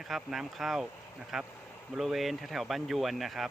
นะครับน้ำเข้านะครับ บริเวณแถวๆบ้านยวนนะครับ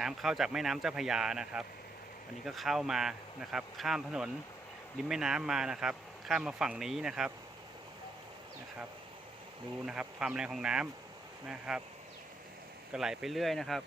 น้ำเข้าจากแม่น้ำเจ้าพยานะครับ วันนี้ก็เข้ามานะครับ ข้ามถนนริมแม่น้ำมานะครับ ข้ามมาฝั่งนี้นะครับนะครับ ดูนะครับความแรงของน้ำนะครับ ก็ไหลไปเรื่อยนะครับ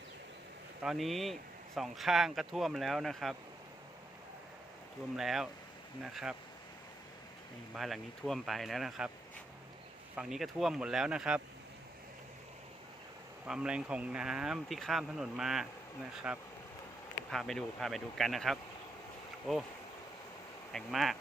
ตอนนี้สองข้างก็ท่วมแล้วนะครับ ท่วมแล้วนะครับนี่บ้านหลังนี้ท่วมไปแล้วนะครับ ฝั่งนี้ก็ท่วมหมดแล้วนะครับ ความแรงของน้ำที่ข้ามถนนมานะครับ พาไปดูพาไปดูกันนะครับ โอ้แรงมาก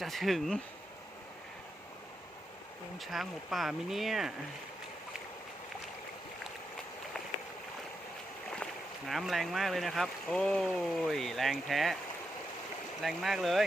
จะถึงโรงช้างหมูป่ามิเนี่ยน้ำแรงมากเลยนะครับ โอ้ย แรงแท้ แรงมากเลย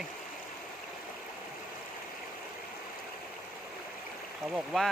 เขาบอกว่า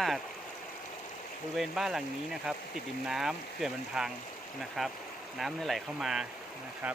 บริเวณบ้านหลังนี้นะครับ ติดดินน้ำเขื่อนมันพังนะครับ น้ำเนี่ยไหลเข้ามานะครับ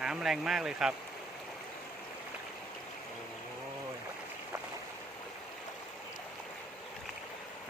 น้ำแรงมากเลยครับ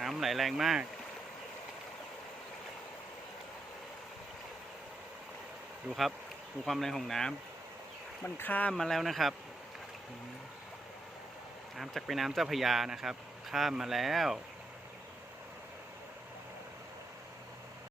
น้ำไหลแรงมาก ดูครับ ดูความแรงของน้ำมันข้ามมาแล้วนะครับ น้ำจากไปน้ำเจ้าพยานะครับ ข้ามมาแล้ว